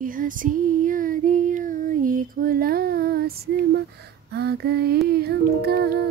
हसी यादिया ये खुला आ गए हम कहाँ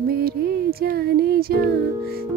मेरे जाने जा।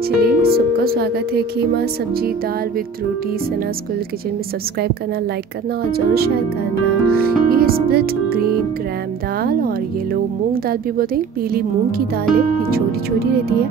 चलिए, सबका स्वागत है कि माँ सब्ज़ी दाल विद रोटी, सना स्कूल किचन में सब्सक्राइब करना, लाइक करना और ज़रूर शेयर करना। ये स्प्लिट ग्रीन क्रैम दाल और ये लोग मूंग दाल भी बोलते हैं, पीली मूंग की दाल है, ये छोटी छोटी रहती है,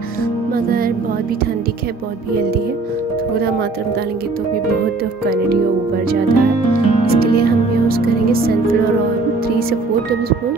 मगर बहुत भी ठंडी है, बहुत भी हेल्दी है। थोड़ा मात्रा में डालेंगे तो भी बहुत क्वान्टिटी ऊपर जाता है। इसके लिए हम यूज़ करेंगे सनफ्लावर ऑयल थ्री से फोर टेबल स्पून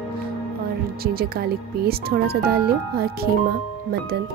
और जिंजर गार्लिक पेस्ट थोड़ा सा डाल लें और खीमा, मटन।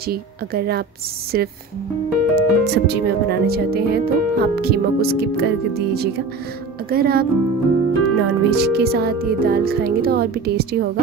जी, अगर आप सिर्फ़ सब्ज़ी में बनाना चाहते हैं तो आप खीमा को स्किप कर दीजिएगा। अगर आप नॉनवेज के साथ ये दाल खाएँगे तो और भी टेस्टी होगा।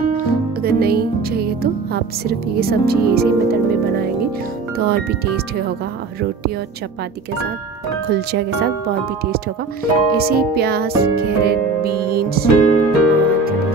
अगर नहीं चाहिए तो आप सिर्फ़ ये सब्ज़ी इसी मेथड में बनाएँगे। तो और भी टेस्ट होगा। और रोटी और चपाती के साथ खुलचा के साथ बहुत भी टेस्ट होगा। ही प्याज कैरेट बीन्स मटर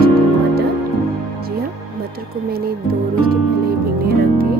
जी हाँ मटर को मैंने दो रोज़ के पहले भिगने रख के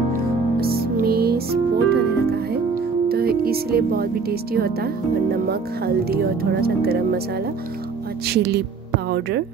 उसमें स्पोर्ट वाले रखा है। तो इसलिए बहुत भी टेस्टी होता। है और नमक, हल्दी और थोड़ा सा गरम मसाला और चिली पाउडर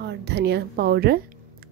और धनिया पाउडर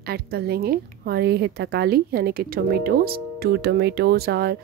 ऐड कर लेंगे और ये है तकाली यानी कि टोमेटोज टू टोमेटोज और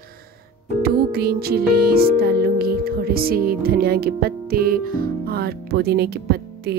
टू ग्रीन चिलीज डाल लूँगी थोड़े से धनिया के पत्ते और पुदीने के पत्ते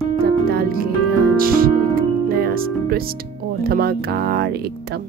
तब डाल के आज एक नया ट्विस्ट और धमाकार एकदम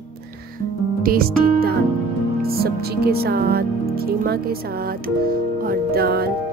टेस्टी दाल सब्ज़ी के साथ कीमा के साथ और दाल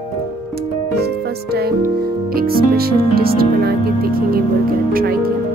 फ़र्स्ट टाइम एक स्पेशल डिश बना के देखेंगे बोल के ट्राई किया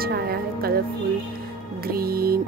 अच्छा आया है कलरफुल ग्रीन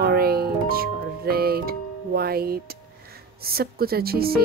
ऑरेंज और रेड वाइट सब कुछ अच्छे से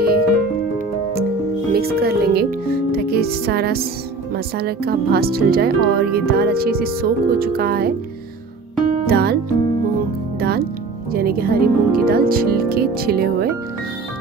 मिक्स कर लेंगे ताकि सारा मसाले का भास चल जाए और ये दाल अच्छे से सोख हो चुका है। दाल, मूंग दाल, यानी कि हरी मूंग की दाल छिलके, छिले हुए।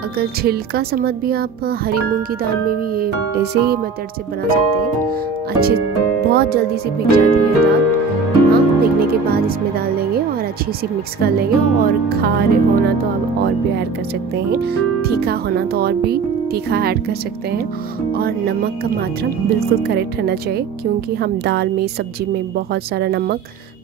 अगर छिलका समझ भी आप हरी मूंग की दाल में भी ये, ऐसे ही मेथड से बना सकते हैं। अच्छे, बहुत जल्दी से पिक जाती है दाल। हाँ पिकने के बाद इसमें डाल देंगे और अच्छी सी मिक्स कर लेंगे और खारे होना तो आप और भी ऐड कर सकते हैं। तीखा होना तो और भी तीखा ऐड कर सकते हैं। और नमक का मात्रा बिल्कुल करेक्ट रहना चाहिए, क्योंकि हम दाल में, सब्ज़ी में बहुत सारा नमक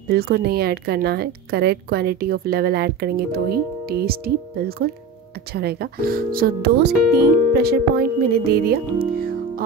बिल्कुल नहीं ऐड करना है। Correct quantity of level add करेंगे तो ही टेस्टी बिल्कुल अच्छा रहेगा। सो so, दो से तीन प्रेशर पॉइंट मैंने दे दिया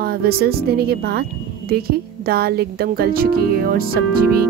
और विसल्स देने के बाद देखिए दाल एकदम गल चुकी है और सब्ज़ी भी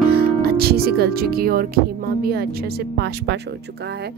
अच्छी से गल चुकी है और खीमा भी अच्छे से पाश पाश हो चुका है।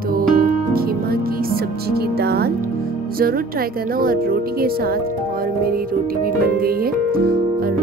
तो खीमा की सब्ज़ी की दाल ज़रूर ट्राई करना और रोटी के साथ और मेरी रोटी भी बन गई है और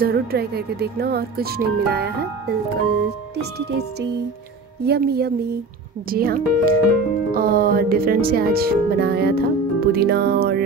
ज़रूर ट्राई करके देखना और कुछ नहीं मिलाया है। बिल्कुल टेस्टी टेस्टी यमी यमी जी हाँ। और डिफरेंट से आज बनाया था पुदीना और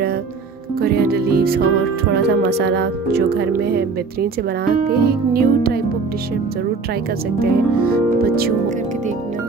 कोरिएंडर लीव्स और थोड़ा सा मसाला जो घर में है, बेहतरीन से बना के एक न्यू टाइप ऑफ़ डिश ज़रूर ट्राई कर सकते हैं। बच्चों, करके देखना।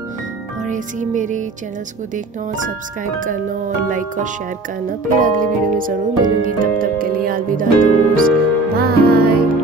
और ऐसे ही मेरे चैनल्स को देखना और सब्सक्राइब करना और लाइक और शेयर करना। फिर अगली वीडियो में ज़रूर मिलूँगी। तब तक के लिए अलविदा दोस्त। बाय